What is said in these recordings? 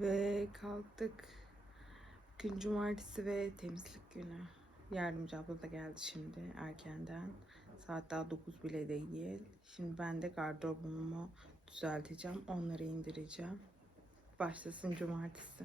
Ve kalktık. Gün cumartesi ve temizlik günü. Yardımcı abla da geldi şimdi erkenden. Saat daha 9 bile değil. Şimdi ben de gardırobumu düzelteceğim. Onları indireceğim. Başlasın cumartesi.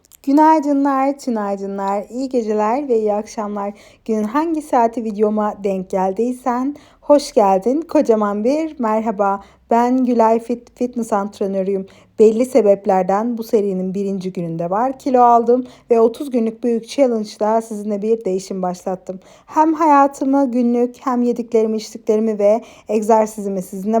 Günaydınlar, tünaydınlar, iyi geceler ve iyi akşamlar. Günün hangi saati videoma denk geldiysen hoş geldin. Kocaman bir merhaba. Ben Gülay Fit Fitness antrenörüyüm. Belli sebeplerden bu serinin birinci gününde var. Kilo aldım ve 30 günlük büyük challenge'da sizinle bir değişim başlattım. Hem hayatımı günlük hem yediklerimi içtiklerimi ve egzersizimi sizinle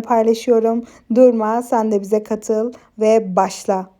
paylaşıyorum. Durma sen de bize katıl ve başla.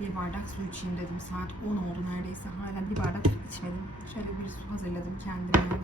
Bir bardak su içeyim dedim. Saat 10 oldu neredeyse. Hala bir bardak su içmedim. Şöyle bir su hazırladım kendime.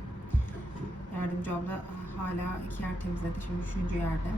Yardımcı abla hala iki yer temizledi. Şimdi üçüncü yerde.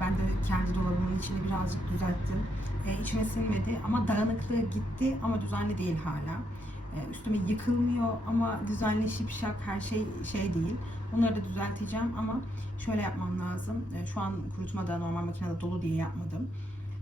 Ben de kendi dolabımın içini birazcık düzelttim. E, içime sinmedi ama dağınıklığı gitti ama düzenli değil hala. E, üstüme yıkılmıyor ama düzenli şipşak her şey şey değil. Onları da düzelteceğim ama şöyle yapmam lazım. E, şu an kurutma da normal makinede dolu diye yapmadım.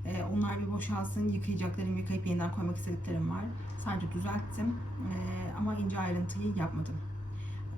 Ee, onlar bir boşalsın. Yıkayacaklarım, yıkayıp yeniden koymak istediklerim var. Sadece düzelttim. Ee, ama ince ayrıntıyı yapmadım.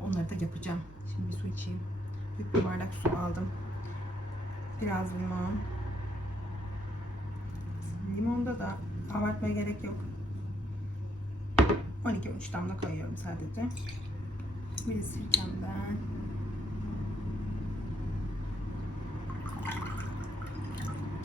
Onları da yapacağım. Şimdi bir su içeyim. Büyük bir bardak su aldım. Biraz limon. Limonda da abartmaya gerek yok. 12-13 damla koyuyorum sadece. Bir de sirkemden.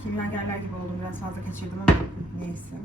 Kimyagerler gibi oldum. Biraz fazla kaçırdım ama neyse.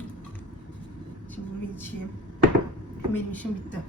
Şimdi bunu bir içeyim. Benim işim bitti.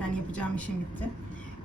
Yani yapacağım işim bitti.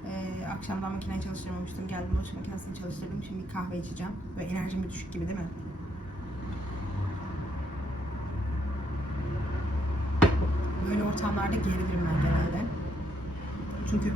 Ee, akşamdan makineyi çalıştırmamıştım. Geldim bulaşık makinesini çalıştırdım. Şimdi kahve içeceğim. Ve enerjim bir düşük gibi değil mi? Böyle ortamlarda gerilirim ben genelde. Çünkü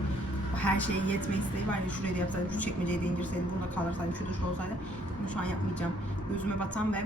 her şeye yetme isteği var ya şurayı da yapsaydım, şu çekmeceyi de indirseydim, burada kalırsaydım, şu da şu olsaydı. Bunu şu an yapmayacağım. Gözüme batan ve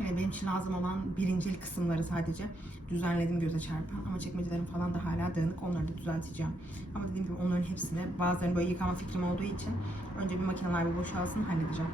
e, benim için lazım olan birincil kısımları sadece düzenledim göze çarpan. Ama çekmecelerim falan da hala dağınık. Onları da düzelteceğim. Ama dediğim gibi onların hepsini bazılarını böyle yıkama fikrim olduğu için önce bir makineler bir boşalsın halledeceğim.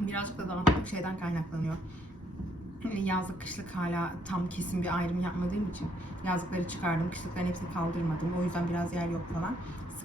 Birazcık da dağınıklık şeyden kaynaklanıyor. Yani yazlık kışlık hala tam kesin bir ayrım yapmadığım için yazlıkları çıkardım, kışlıkların hepsini kaldırmadım. O yüzden biraz yer yok falan.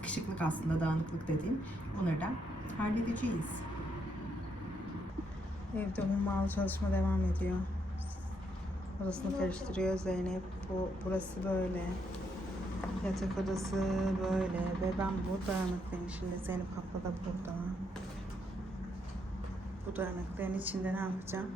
Sıkışıklık aslında dağınıklık dediğim. Bunları da halledeceğiz. Evde hummalı çalışma devam ediyor. Odasını karıştırıyor Zeynep. Bu burası böyle. Yatak odası böyle ve ben bu dağınıklığın içinde Zeynep abla da burada. Bu dağınıklığın içinde ne yapacağım?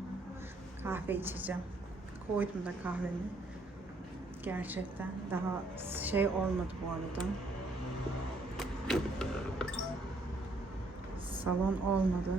Kahve içeceğim. Koydum da kahvemi. Gerçekten daha şey olmadı bu arada. Salon olmadı.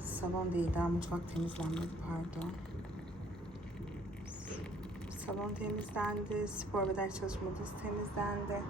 Salon değil daha mutfak temizlenmedi pardon. Salon temizlendi. Spor ve ders çalışma odası temizlendi.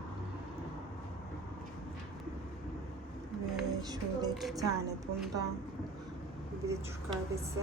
Ve şöyle iki tane bundan. Bir de Türk kahvesi.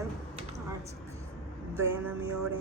Artık dayanamıyor.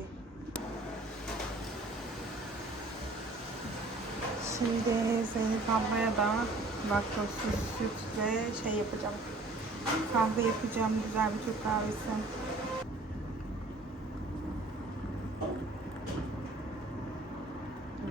Şimdi Zeynep ablaya da laktozsuz sütle şey yapacağım. Kahve yapacağım. Güzel bir Türk kahvesi.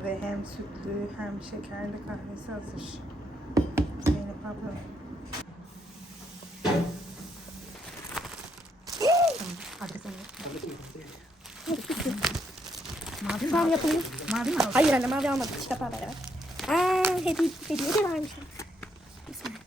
Ve hem sütlü hem şekerli kahvesi hazır. Zeynep abla. Arkasını. Mavi Mavi yapayım. Mavi mi aldın? Hayır anne mavi almadım. Kitap. Aa hediye, hediye de. Bismillah.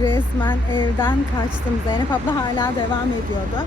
Resmen evden kaçtım. Zeynep abla hala devam ediyordu.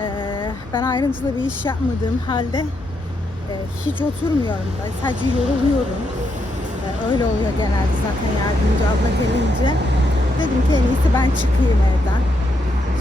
Ee, ben ayrıntılı bir iş yapmadığım halde e, hiç oturmuyorum da. Sadece yoruluyorum. Öyle oluyor genelde zaten yardımcı abla gelince. Dedim ki en iyisi ben çıkayım evden.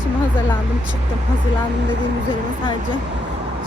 Şimdi hazırlandım çıktım. Hazırlandım dediğim üzerine sadece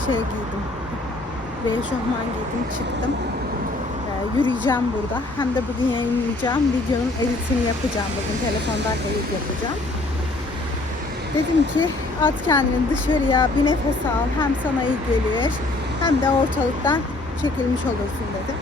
şey giydim. Bir eşofman giydim çıktım. Ee, yürüyeceğim burada. Hem de bugün yayınlayacağım. Videonun editini yapacağım. Bugün telefondan edit yapacağım. Dedim ki at kendini dışarıya bir nefes al. Hem sana iyi gelir hem de ortalıktan çekilmiş olursun dedim.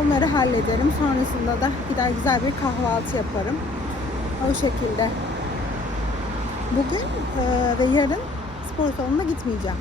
Onları hallederim. Sonrasında da gider güzel bir kahvaltı yaparım. O şekilde. Bugün e, ve yarın spor salonuna gitmeyeceğim.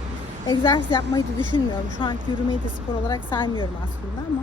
Egzersiz yapmayı da düşünmüyorum. Şu an yürümeyi de spor olarak saymıyorum aslında ama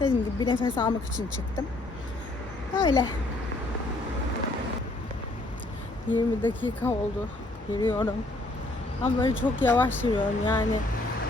dediğim gibi bir nefes almak için çıktım. Öyle. 20 dakika oldu. Yürüyorum. Ama böyle çok yavaş yürüyorum. Yani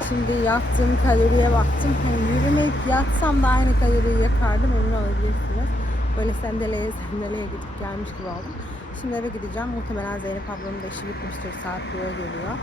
şimdi yaktığım kaloriye baktım. Hani yürümeyip yatsam da aynı kaloriyi yakardım emin olabilirsiniz. Böyle sendeleye sendeleye gidip gelmiş gibi oldum. Şimdi eve gideceğim. Muhtemelen Zeynep ablamın da işi bitmiştir. Saat 1'e geliyor.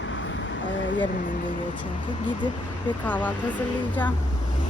Ee, yarın gün geliyor çünkü. Gidip bir kahvaltı hazırlayacağım.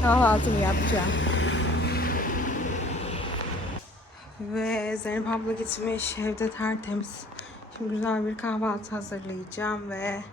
Kahvaltımı yapacağım. Ve Zeynep abla gitmiş. Evde tertemiz. Şimdi güzel bir kahvaltı hazırlayacağım ve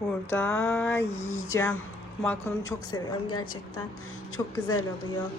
burada yiyeceğim. Balkonumu çok seviyorum gerçekten. Çok güzel oluyor.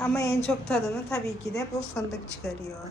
Ama en çok tadını tabii ki de bu fındık çıkarıyor.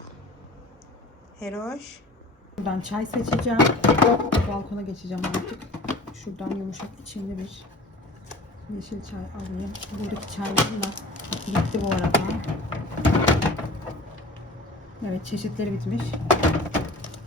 Heroş. Buradan çay seçeceğim. Balkona geçeceğim artık. Şuradan yumuşak içimli bir yeşil çay alayım. Buradaki çaylarım bitti bu arada. Evet çeşitleri bitmiş.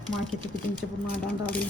Markete gidince bunlardan da alayım.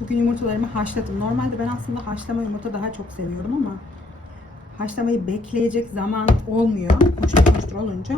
Bugün yumurtalarımı haşladım. Normalde ben aslında haşlama yumurta daha çok seviyorum ama haşlamayı bekleyecek zaman olmuyor. Koştur koştur olunca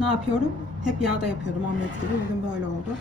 ne yapıyorum? Hep yağda yapıyordum omlet gibi. Bugün böyle oldu.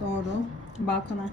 Doğru. Balkona.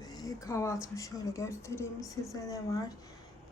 Ve kahvaltımı şöyle göstereyim size ne var.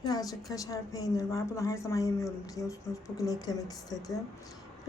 Birazcık kaşar peynir var. Bunu her zaman yemiyorum biliyorsunuz. Bugün eklemek istedim.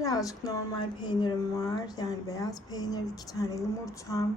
Birazcık normal peynirim var. Yani beyaz peynir, iki tane yumurtam.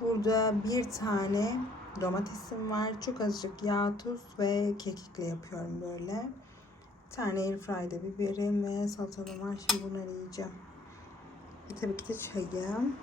Burada bir tane domatesim var. Çok azıcık yağ, tuz ve kekikle yapıyorum böyle. Bir tane airfryde biberim ve salatalığım var. Şimdi bunları yiyeceğim. Ve tabii ki de çayım.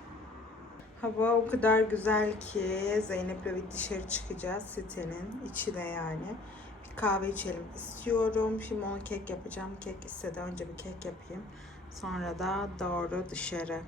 Hava o kadar güzel ki Zeynep'le bir dışarı çıkacağız sitenin içi de yani. Bir kahve içelim istiyorum. Şimdi ona kek yapacağım. Kek istedi. Önce bir kek yapayım. Sonra da doğru dışarı.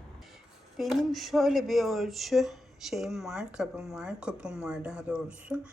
Benim şöyle bir ölçü şeyim var, kabım var, kupum var daha doğrusu.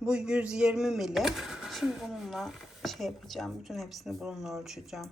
Bu 120 milim. Şimdi bununla şey yapacağım. Bütün hepsini bununla ölçeceğim.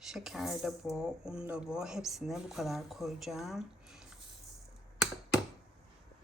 Şeker de bu, un da bu. Hepsine bu kadar koyacağım.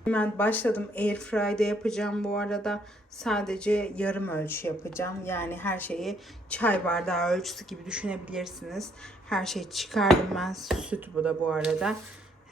Hemen başladım. Airfry'de yapacağım bu arada. Sadece yarım ölçü yapacağım. Yani her şeyi çay bardağı ölçüsü gibi düşünebilirsiniz. Her şeyi çıkardım ben. Süt bu da bu arada.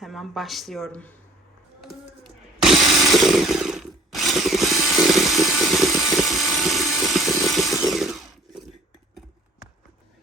Hemen başlıyorum.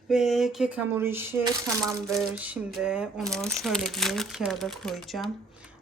Ve kek hamuru işi tamamdır. Şimdi onu şöyle bir kağıda koyacağım.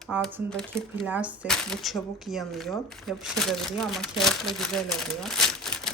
Altındaki plastik bu çabuk yanıyor. Yapışabiliyor ama kağıtla güzel oluyor.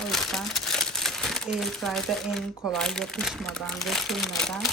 O yüzden airfryer'da en kolay yapışmadan, dökülmeden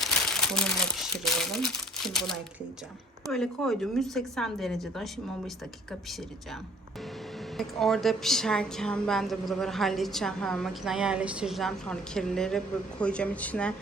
bununla pişiriyorum. Şimdi buna ekleyeceğim. Böyle koydum 180 derecede. Şimdi 15 dakika pişireceğim. Orada pişerken ben de buraları halledeceğim. Hemen makineye yerleştireceğim. Sonra kirlileri böyle koyacağım içine.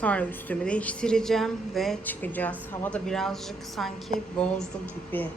Sonra üstümü değiştireceğim ve çıkacağız. Hava da birazcık sanki bozdu gibi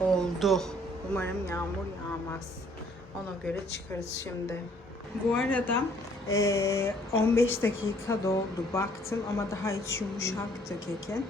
oldu. Umarım yağmur yağmaz. Ona göre çıkarız şimdi. Bu arada eee, 15 dakika doldu baktım ama daha hiç yumuşaktı kekin.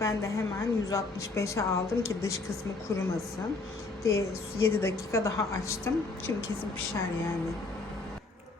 Ben de hemen 165'e aldım ki dış kısmı kurumasın. Diye 7 dakika daha açtım. Şimdi kesin pişer yani.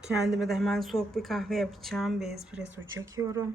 Kendime de hemen soğuk bir kahve yapacağım. Bir espresso çekiyorum.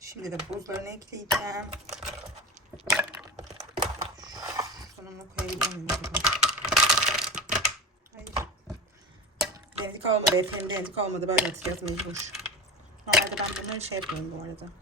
Şimdi de buzlarını ekleyeceğim. Sonuna koyabilir acaba? Hayır. Denedik olmadı. Efendim denedik olmadı. Böyle atacağız mecbur. Normalde ben bunları şey yapıyorum bu arada.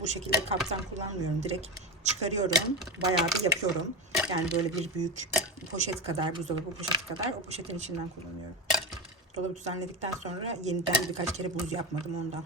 Bu şekilde kaptan kullanmıyorum. Direkt çıkarıyorum. Bayağı bir yapıyorum. Yani böyle bir büyük poşet kadar, buzdolabı poşeti kadar o poşetin içinden kullanıyorum. Dolabı düzenledikten sonra yeniden birkaç kere buz yapmadım ondan.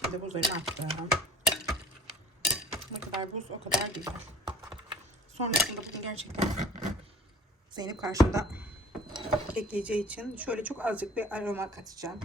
Şimdi buzlarını attım. Ne kadar buz o kadar güzel. Sonrasında bugün gerçekten Zeynep karşımda bekleyeceği için şöyle çok azıcık bir aroma katacağım.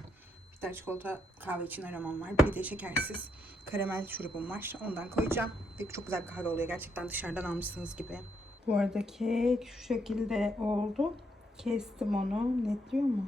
Bir tane çikolata kahve için aromam var. Bir de şekersiz karamel şurubum var. Ondan koyacağım. Ve çok güzel bir kahve oluyor. Gerçekten dışarıdan almışsınız gibi. Bu arada kek şu şekilde oldu. Kestim onu. Netliyor mu?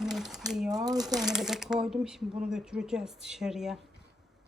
Netliyor. Üzerine de koydum. Şimdi bunu götüreceğiz dışarıya.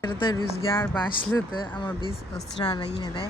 Dışarıda rüzgar başladı ama biz ısrarla yine de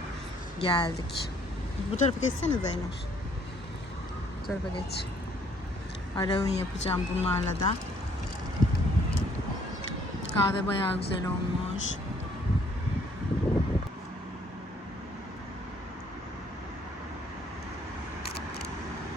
geldik. Bu tarafa geçsene Zeynep. Bu tarafa geç. Ara öğün yapacağım bunlarla da. Kahve bayağı güzel olmuş.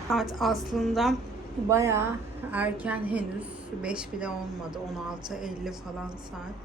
Saat aslında bayağı erken henüz. 5 bile olmadı. 16.50 falan saat.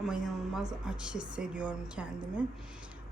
Ama inanılmaz aç hissediyorum kendimi.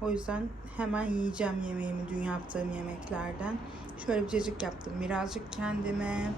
O yüzden hemen yiyeceğim yemeğimi dün yaptığım yemeklerden. Şöyle bir cacık yaptım. Birazcık kendime.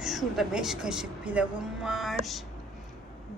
Şurada 5 kaşık pilavım var.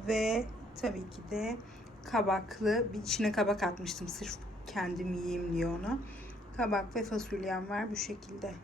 Ve tabii ki de kabaklı bir içine kabak atmıştım. Sırf kendim yiyeyim diye onu. Kabak ve fasulyem var bu şekilde.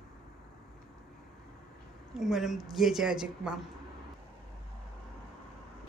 Umarım gece acıkmam.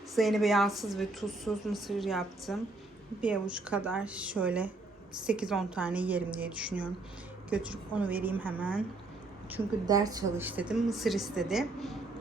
Zeynep'e yağsız ve tuzsuz mısır yaptım. Bir avuç kadar şöyle 8-10 tane yerim diye düşünüyorum. Götürüp onu vereyim hemen. Çünkü ders çalış dedim. Mısır istedi.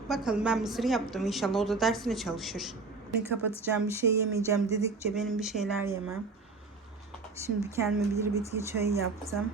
Bakalım ben mısır yaptım. İnşallah o da dersine çalışır. Ben kapatacağım bir şey yemeyeceğim dedikçe benim bir şeyler yemem. Şimdi kendime bir bitki çayı yaptım.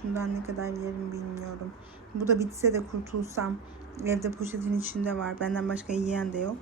Şundan ne kadar yerim bilmiyorum. Bu da bitse de kurtulsam. Evde poşetin içinde var. Benden başka yiyen de yok.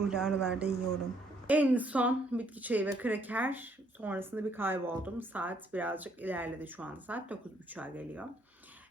Öyle aralarda yiyorum. En son bitki çayı ve kraker. Sonrasında bir kayboldum. Saat birazcık ilerledi şu anda. Saat 9.30'a geliyor.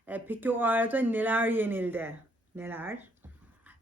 E, peki o arada neler yenildi? Neler?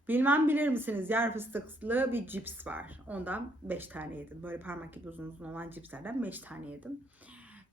Bilmem bilir misiniz? Yer fıstıklı bir cips var. Ondan 5 tane yedim. Böyle parmak gibi uzun uzun olan cipslerden 5 tane yedim.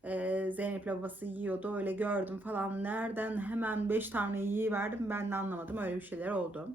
Ee, Zeynep'le babası yiyordu. Öyle gördüm falan. Nereden hemen 5 tane yiyiverdim ben de anlamadım. Öyle bir şeyler oldu.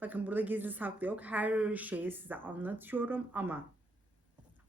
Bakın burada gizli saklı yok. Her şeyi size anlatıyorum ama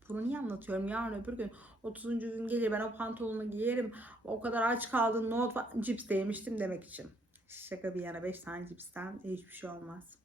bunu niye anlatıyorum? Yarın öbür gün 30. gün gelir ben o pantolonu giyerim. O kadar aç kaldın not cips de yemiştim demek için. Şaka bir yana 5 tane cipsten hiçbir şey olmaz.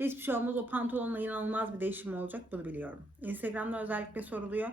Hiçbir şey olmaz. O pantolonla inanılmaz bir değişim olacak. Bunu biliyorum. Instagram'da özellikle soruluyor.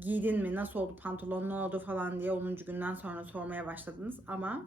Giydin mi? Nasıl oldu pantolon? Ne oldu falan diye 10. günden sonra sormaya başladınız. Ama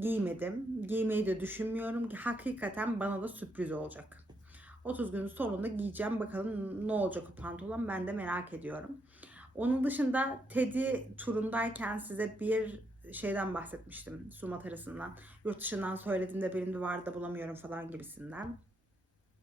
giymedim. Giymeyi de düşünmüyorum ki hakikaten bana da sürpriz olacak. 30 günün sonunda giyeceğim. Bakalım ne olacak o pantolon ben de merak ediyorum. Onun dışında Teddy turundayken size bir şeyden bahsetmiştim. Su matarasından. Yurt dışından söylediğimde benim de vardı bulamıyorum falan gibisinden.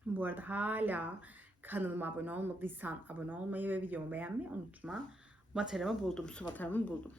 Bu arada hala kanalıma abone olmadıysan abone olmayı ve videomu beğenmeyi unutma. Materamı buldum, su mataramı buldum.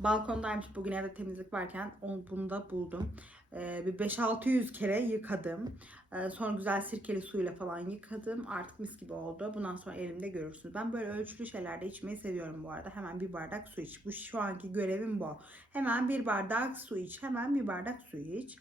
Balkondaymış bugün evde temizlik varken onu bunu da buldum. Ee, bir 5-600 kere yıkadım. Ee, sonra güzel sirkeli suyla falan yıkadım. Artık mis gibi oldu. Bundan sonra elimde görürsünüz. Ben böyle ölçülü şeylerde içmeyi seviyorum bu arada. Hemen bir bardak su iç. Bu şu anki görevim bu. Hemen bir bardak su iç. Hemen bir bardak su iç.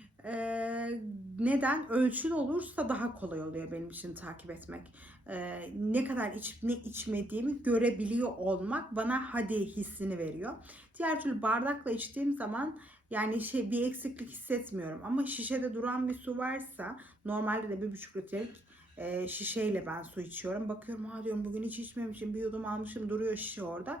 Ee, neden? Ölçülü olursa daha kolay oluyor benim için takip etmek. Ee, ne kadar içip ne içmediğimi görebiliyor olmak bana hadi hissini veriyor. Diğer türlü bardakla içtiğim zaman yani şey bir eksiklik hissetmiyorum. Ama şişede duran bir su varsa normalde de bir buçuk litrelik e, şişeyle ben su içiyorum. Bakıyorum ha diyorum bugün hiç içmemişim bir yudum almışım duruyor şişe orada.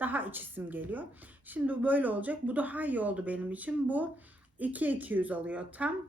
Daha içisim geliyor. Şimdi böyle olacak. Bu daha iyi oldu benim için. Bu 2-200 alıyor tam.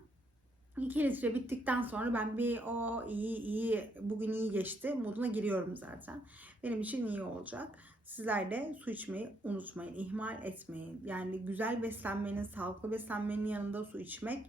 2 litre bittikten sonra ben bir o iyi iyi bugün iyi geçti moduna giriyorum zaten. Benim için iyi olacak. Sizler de su içmeyi unutmayın, ihmal etmeyin. Yani güzel beslenmenin, sağlıklı beslenmenin yanında su içmek,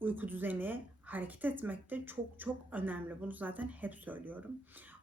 uyku düzeni, hareket etmek de çok çok önemli. Bunu zaten hep söylüyorum.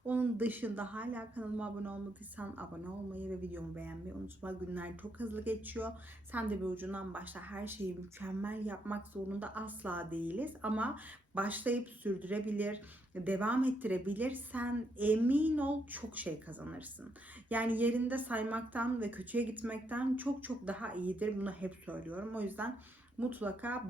Onun dışında hala kanalıma abone olmadıysan abone olmayı ve videomu beğenmeyi unutma. Günler çok hızlı geçiyor. Sen de bir ucundan başla. Her şeyi mükemmel yapmak zorunda asla değiliz. Ama başlayıp sürdürebilir, devam ettirebilirsen emin ol çok şey kazanırsın. Yani yerinde saymaktan ve kötüye gitmekten çok çok daha iyidir. Bunu hep söylüyorum. O yüzden mutlaka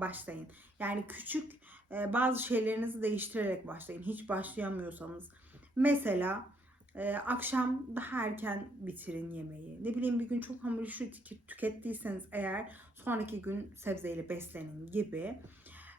başlayın. Yani küçük bazı şeylerinizi değiştirerek başlayın. Hiç başlayamıyorsanız. Mesela e, akşam daha erken bitirin yemeği. Ne bileyim bir gün çok hamur işi tük- tükettiyseniz eğer sonraki gün sebzeyle beslenin gibi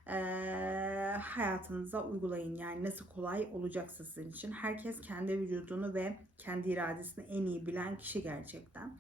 e, hayatınıza uygulayın. Yani nasıl kolay olacaksa sizin için. Herkes kendi vücudunu ve kendi iradesini en iyi bilen kişi gerçekten.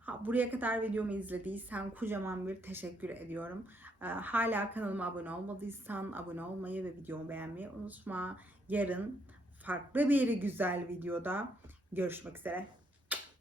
Ha, buraya kadar videomu izlediysen kocaman bir teşekkür ediyorum. Ee, hala kanalıma abone olmadıysan abone olmayı ve videomu beğenmeyi unutma. Yarın farklı bir güzel videoda görüşmek üzere.